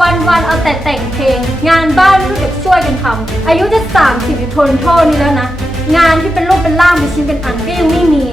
วันวันๆเอาแต่แต่งเพลง งานบ้านไม่รู้จักช่วยกันทำอายุจะ 30อยู่ทนโทษนี่แล้วนะ งานที่เป็นรูปเป็นร่างเป็นชิ้นเป็นอันก็ยังไม่มี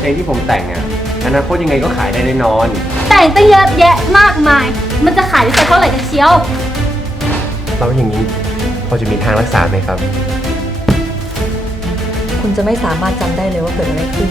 เพลงที่ผมแต่งอะอนาคตยังไงก็ขายได้แน่นอน แต่งตั้งเยอะแยะมากมาย มันจะขายได้สักเท่าไหร่กันเชียวแล้วอย่างนี้พอจะมีทางรักษาไหมครับ คุณจะไม่สามารถจำได้เลยว่าเกิดอะไรขึ้น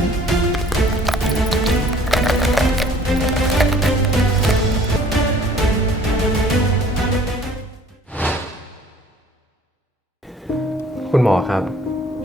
หมอครับ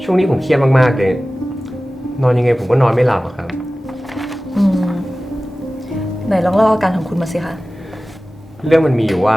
ช่วงนี้ผมเครียดมากๆเลย นอนยังไงผมก็นอนไม่หลับอะครับ อืมไหนลองเล่าอาการของคุณมาสิคะ เรื่องมันมีอยู่ว่า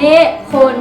นี่คุณ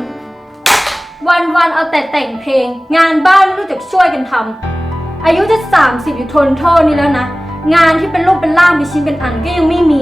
วันวันๆเอาแต่แต่งเพลง งานบ้านไม่รู้จักช่วยกันทำอายุจะ 30 อยู่ทนโทษนี่แล้วนะ งานที่เป็นรูปเป็นร่างเป็นชิ้นเป็นอันก็ยังไม่มี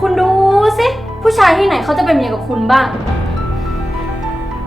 คุณดูสิผู้ชายที่ไหนเขาจะเป็นเมียกับคุณบ้าง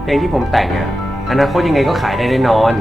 เพลงที่ผมแต่งอะอนาคตยังไงก็ขายได้แน่นอน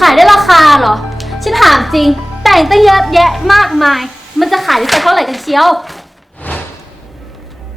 ขายได้ราคาเหรอ ฉันถามจริง แต่งตั้งเยอะแยะมากมาย มันจะขายได้สักเท่าไหร่กันเชียว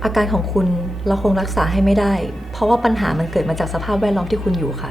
อาการของคุณเราคงรักษาให้ไม่ได้ เพราะว่าปัญหามันเกิดมาจากสภาพแวดล้อมที่คุณอยู่ค่ะ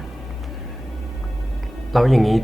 แล้วอย่างนี้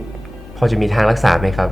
พอจะมีทางรักษาไหมครับ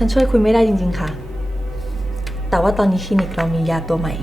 ฉันช่วยคุณไม่ได้จริง ๆ ค่ะ แต่ว่าตอนนี้คลินิกเรามียาตัวใหม่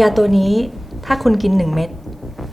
ยาตัวนี้ถ้าคุณกิน 1 เม็ด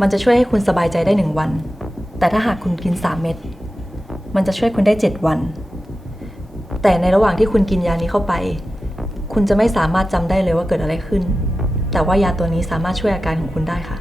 มันจะช่วยให้คุณสบายใจได้ 1 วัน แต่ถ้าหากคุณกิน 3 เม็ด มันจะช่วยคุณได้ 7 วัน แต่ในระหว่างที่คุณกินยานี้เข้าไป คุณจะไม่สามารถจำได้เลยว่าเกิดอะไรขึ้น แต่ว่ายาตัวนี้สามารถช่วยอาการของคุณได้ค่ะ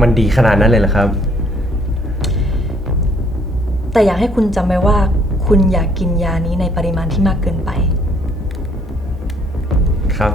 มันดีขนาดนั้นเลยเหรอครับ แต่อยากให้คุณจำไว้ว่า คุณอย่ากกินยานี้ในปริมาณที่มากเกินไป ครับ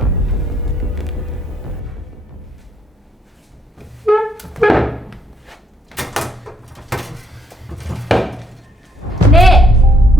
นี่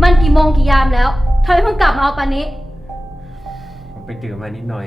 มันกี่โมงกี่ยามแล้วทำไมเพิ่งกลับมาเอาปานนี้ ผมไปดื่มมานิดหน่อย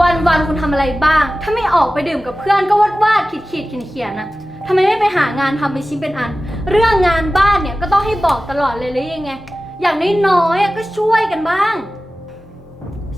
วันวันๆคุณทำอะไรบ้าง ถ้าไม่ออกไปดื่มกับเพื่อนก็วาดวาดขีดขีดเขียนเขียนนะทำไมไม่ไปหางานทำเป็นชิ้นเป็นอัน เรื่องงานบ้านเนี่ยก็ต้องให้บอกตลอดเลยหรือยังไง อย่างน้อยๆอะก็ช่วยกันบ้าง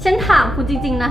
ฉันถามคุณจริงๆนะ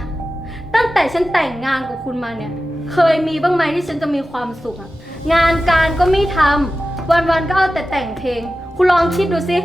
ตั้งแต่ฉันแต่งงานกับคุณมาเนี่ย เคยมีบ้างไหมที่ฉันจะมีความสุขอะงานการก็ไม่ทำวันๆก็เอาแต่แต่งเพลง คุณลองคิดดูสิ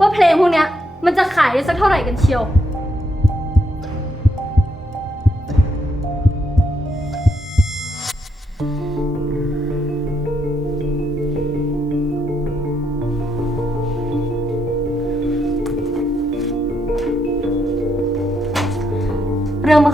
ว่าเพลงพวกเนี้ยมันจะขายได้สักเท่าไหร่กันเชียว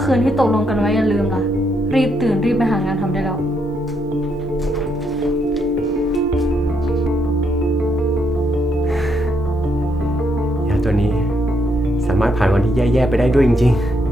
องเมื่อคืนที่ตกลงกันไว้อย่าลืมล่ะ รีบตื่นรีบไปหางานทำได้แล้ว ยาตัวนี้สามารถผ่านวันที่แย่ ๆ ไปได้ด้วยจริง ๆ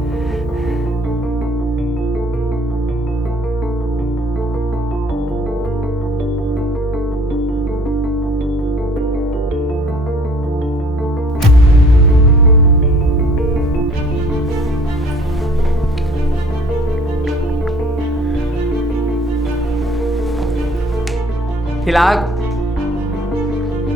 ที่รัก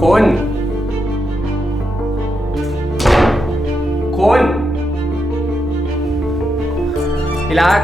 คุณ คุณ ที่รัก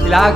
ที่รัก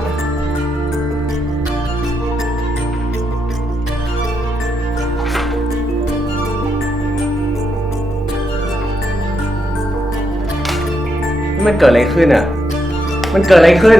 นี่มันเกิดอะไรขึ้นอะ มันเกิดอะไรขึ้น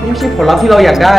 นี่ไม่ใช่ผลลัพธ์ที่เราอยากได้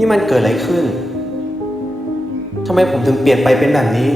นี่มันเกิดอะไรขึ้นทำไมผมถึงเปลี่ยนไปเป็นแบบนี้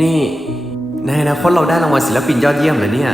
นี่ในอนาคตเราได้รางวัลศิลปินยอดเยี่ยมเหรอเนี่ย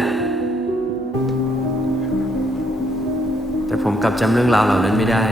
แต่ผมกลับจำเรื่องราวเหล่านั้นไม่ได้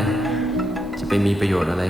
จะไปมีประโยชน์อะไร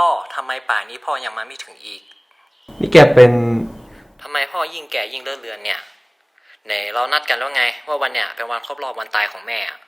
พ่อทำไมป่านนี้พ่อยังมาไม่ถึงอีก นี่แกเป็นทำไมพ่อยิ่งแก่ยิ่งเลื่อนเลือนเนี่ยไหนเรานัดกันแล้วไง ว่าวันเนี่ยเป็นวันครบรอบวันตายของแม่อะ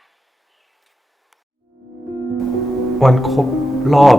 วันครบรอบ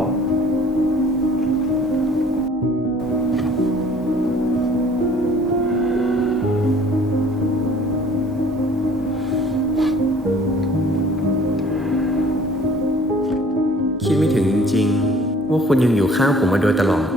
คุณยังอยู่ข้างผมมาโดยตลอด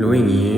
รู้อย่างนี้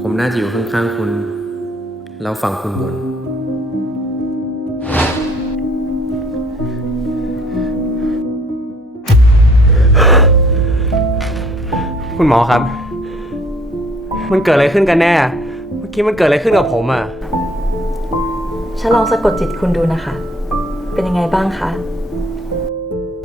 ผมน่าจะอยู่ข้างๆคุณ เราฟังคุณบ่นคุณหมอครับ มันเกิดอะไรขึ้นกันแน่ เมื่อกี้มันเกิดอะไรขึ้นกับผมอะ ฉันลองสะกดจิตคุณดูนะคะ เป็นยังไงบ้างคะ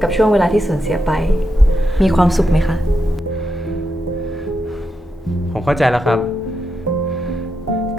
กับช่วงเวลาที่สูญเสียไป มีความสุขไหมคะผม เข้าใจแล้วครับ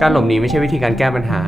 การหลบหนีไม่ใช่วิธีการแก้ปัญหา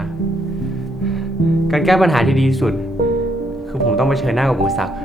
การแก้ปัญหาที่ดีที่สุด คือผมต้องไปเชิญหน้ากับอุปสรรค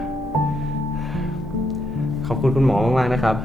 ขอบคุณคุณหมอมากๆนะครับ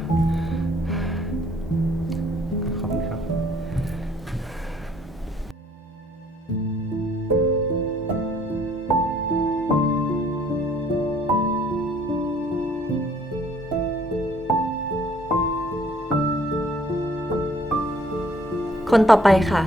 คนต่อไปค่ะ